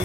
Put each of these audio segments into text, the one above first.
เต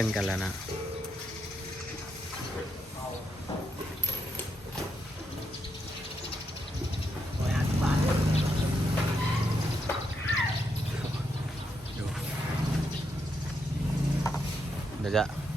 ้นกันแล้วนะ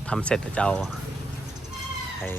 ทำเสร็จจะเอาไอ้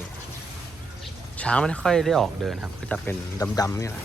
ช้างไม่ค่อยได้ออกเดินครับ ก็จะเป็นดำๆนี่แหละ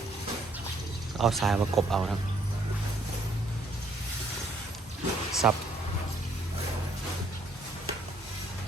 เอาทรายมากบเอาครับซับ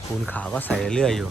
คูณขาวก็ใส่เรื่อยอยู่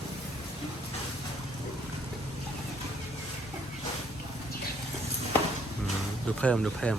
ดูเพิ่มดูเพิ่ม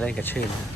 เล่นกับชื่นนะ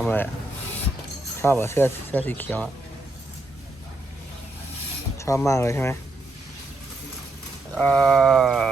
ำอะไรอะชอบเหรอเสื้อเสื้อสีเขียวอะชอบมากเลยใช่ไหมเอ่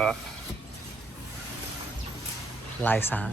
อลายซ้าง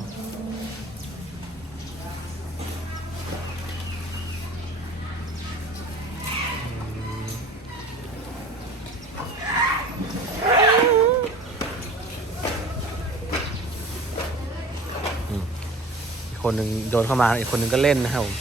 คนหนึ่งโดนเข้ามาอีกคนหนึ่งก็เล่นนะครับผม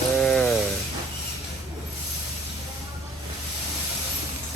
เออ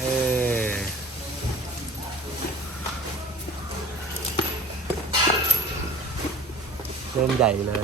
เออเล่นใหญ่เลย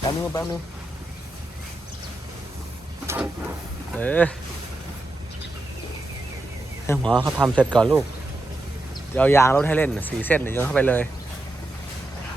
แป๊บนึงแป๊บนึงเออ ให้หัวเขาทำเสร็จก่อนลูกเดี๋ยวเอายางรถให้เล่นสีเส้นเดี๋ยวโยนเข้าไปเลย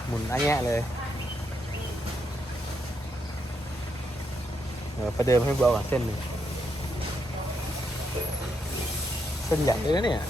หมุนอะแงะเลยเออประเดิมให้เบาก่อนเส้นหนึ่งเส้นใหญ่เลยนะเนี่ย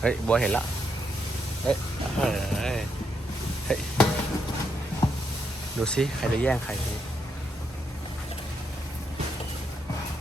เฮ้ยบัวเห็นละเฮ้ย ดูสิใครจะแย่งใครที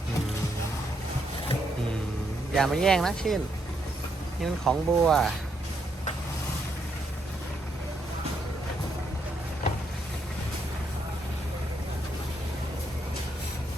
อืมอืมอย่ามาแย่งนะชื่นนี่มันของบัว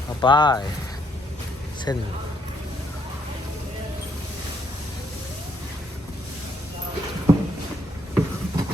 เอาไปเส้น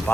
ไป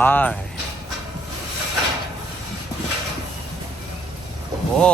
อ้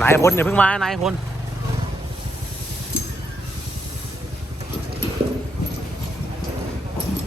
นายพลเนี่ยเพิ่งมานายพล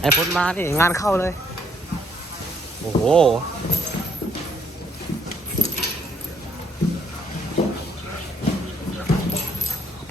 นายพลมานี่งานเข้าเลย โอ้โห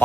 ไป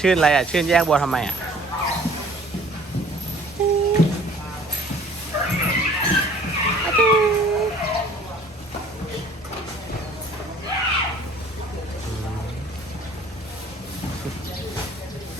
ชื่นอะไรอะ ชื่นแยกบัวทำไมอะ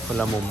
คนละมุม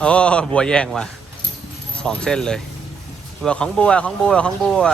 โอ้ บัวแย่งมาสองเส้นเลย บัวของบัวของบัวของบัว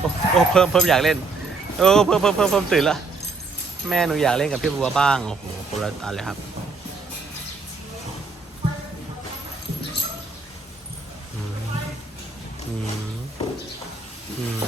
โอ้โอ้เพิ่มเพิ่มอยากเล่นโอ้เพิ่มเพิ่มเพิ่มเพิ่มตื่นละแม่หนูอยากเล่นกับพี่บัวบ้างโอ้โหคนละอันเลยครับอืมอืมอืม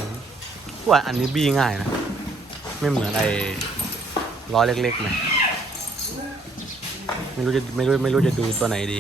ว่าอันนี้บี้ง่ายนะ ไม่เหมือนไอ้ล้อเล็กๆนะไม่รู้จะไม่รู้ไม่รู้จะดูตัวไหนดี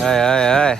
เอ้ยเอ้ยเอ้ย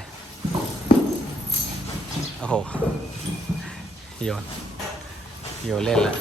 โอ้โห โยน โยนเล่นละ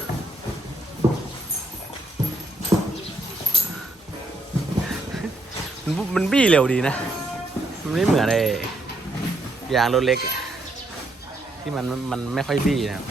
มันมันบี้เร็วดีนะ มันไม่เหมือนไอ้ยางรถเล็ก ที่มันมันไม่ค่อยบี้นะครับ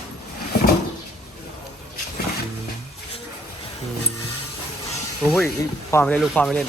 โอ้ยอีพ่อไม่เล่นลูกพ่อไม่เล่น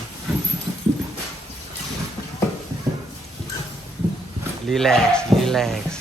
รีแลกซ์รีแลกซ์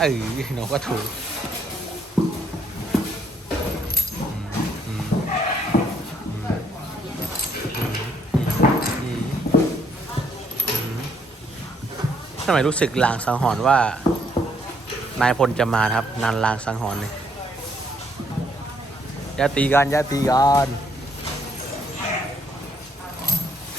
เออน้องก็ถูกทำไมรู้สึกลางสังหรณ์ว่า นายพลจะมาครับ นานลางสังหรณ์เลยยาตีกันยาตีกัน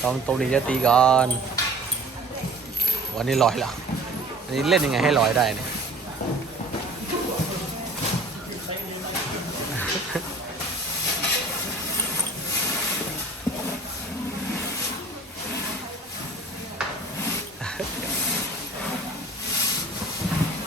ต้องตรงนี้ยาตีกันวันนี้ลอยแล้วอันนี้เล่นยังไงให้ลอยได้เนี่ย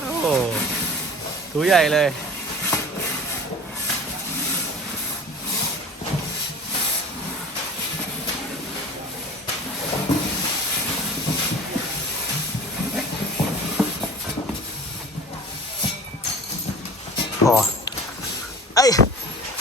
โอ้โห ตัวใหญ่เลย พอ เอ้ย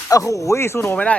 โอ้โหสู้โนไม่ได้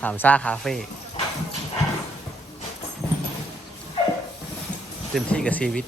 สามซ่าคาเฟ่ เต็มที่กับชีวิต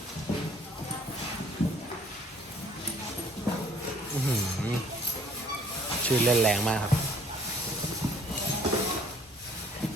ชื่อเล่นแรงมากครับ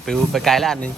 ปิวไปไกลแล้วอันหนึง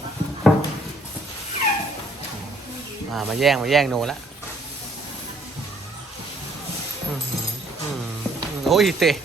อ่ามาแย่งมาแย่งโนแล้วโอ้ยเตะ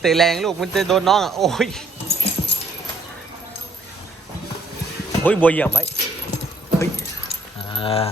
เตะแรงลูกมันจะโดนน้องอะ โอ้ยโอ้ยบัวเหยียบไว้เฮ้ยอ่า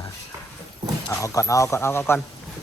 เอาเอาก่อนเอาก่อนเอาก่อน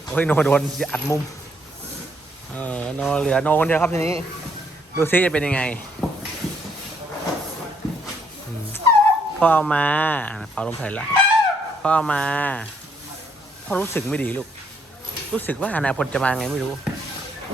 โอ้ยโนโดนอัดมุม เออโนเหลือโนคนเดียวครับทีนี้ ดูซิจะเป็นยังไงพ่อเอามาเป่าลมใส่ละพ่อเอามาพ่อรู้สึกไม่ดีลูก รู้สึกว่าอนายพลจะมาไงไม่รู้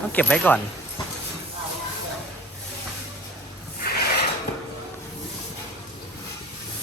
ต้องเก็บไว้ก่อน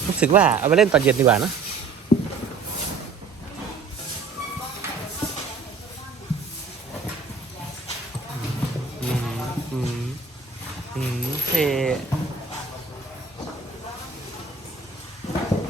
รู้สึกว่าเอาไปเล่นตอนเย็นดีกว่านะ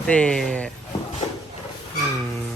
เทอื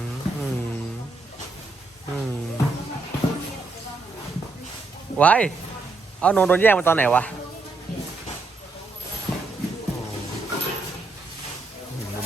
มอืมอืมไว้เอาโนนโดนแย่งมาตอนไหนวะ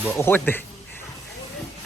บัวโอ้ยเตะ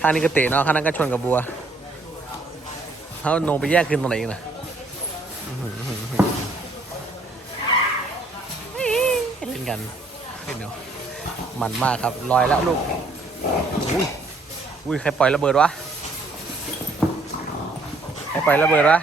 ข้างนี้ก็เตะเนาะข้างนั้นก็ชนกับบัวเอาโนนไปแยกคืนตรงไหนอีกนะอื้อหืออื้อหือเล่นกันเล่นเนาะมันมากครับลอยแล้วลูก อุ้ยอุ้ยใครปล่อยระเบิดวะใครปล่อยระเบิดวะ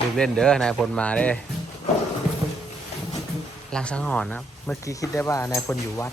รีบเล่นเด้อนายพลมาเด้ลางสังหรณ์นะเมื่อกี้คิดได้ว่านายพลอยู่วัด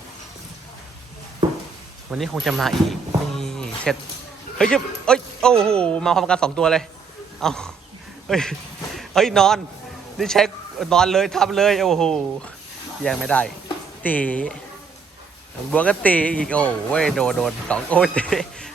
วันนี้คงจะมาอีกนี่เสร็จเฮ้ยจึ๊บเอ้ยโอ้โหมาพร้อมกันสองตัวเลยเอาเฮ้ยเฮ้ยนอน นี่เช็คนอนเลยทำเลย โอ้โห ยังไม่ได้ ตีบัวก็ตีอีกโอ้ยโดนโดนสองโอ้ยตี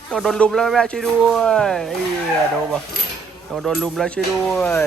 โดนโดนลุมแล้วแม่ช่วยด้วยไอ้เหี้ยโดนบอกโดนโดนลุมแล้วช่วยด้วย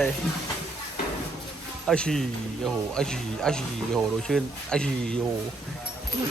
อาชีโอ้โหอาชีอาชีโอ้โหดูชื่นอาชีโอ้โห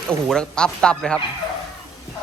โอ้โหตับตับเลยครับ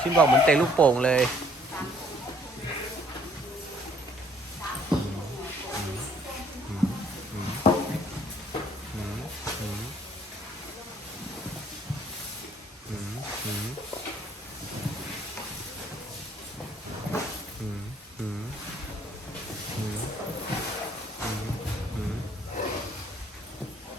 ชินบอกเหมือนเตะลูกโป่งเลย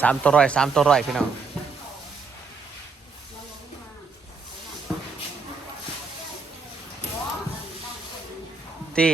สามตัวร้อยสามตัวร้อยพี่น้องตี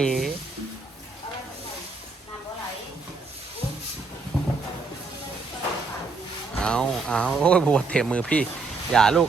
เอาเอาโอ้ยบวชเทมือพี่ อย่าลูก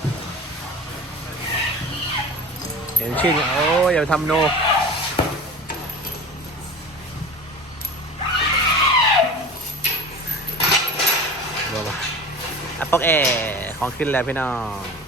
เห็นชื่อโอ้ยอย่าทำโน บัวมาอะปอ กแอของขึ้นแล้วพี่น้อง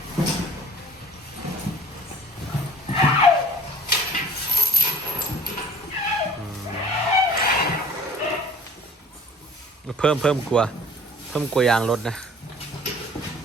เพิ่มเพิ่มกลัว เพิ่มกลัวยางรถนะ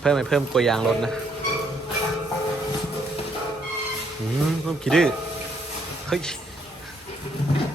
เพิ่มไปเพิ่มกลัวยางรถนะอืมเพิ่มขี้ดื้อเฮ้ย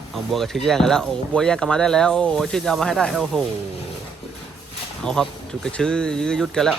เอาบัวกับชื่อแย่งกันแล้ว โอ้บัวแย่งกันมาได้แล้ว โอ้ชื่อจะเอามาให้ได้ โอ้โห เอาครับจุดกระชื่อยื้อยุดกันแล้ว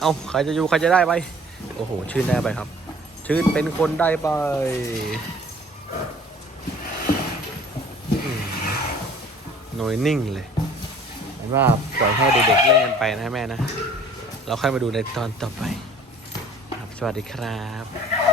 เอ้าใครจะอยู่ใครจะได้ไป โอ้โห ชื่นได้ไปครับ ชื่นเป็นคนได้ไปหน่อยนิ่งเลยเห็นว่าปล่อยให้เด็กๆเล่นกันไปนะแม่นะ เราค่อยมาดูในตอนต่อไป ครับ สวัสดีครับ